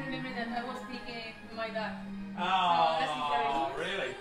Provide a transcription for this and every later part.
only memory that I was speaking my dad. Oh, really?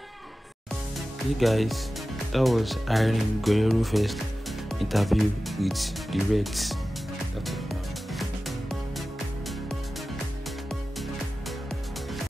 Hey guys, that was Irene Guerrero first interview with the Reds.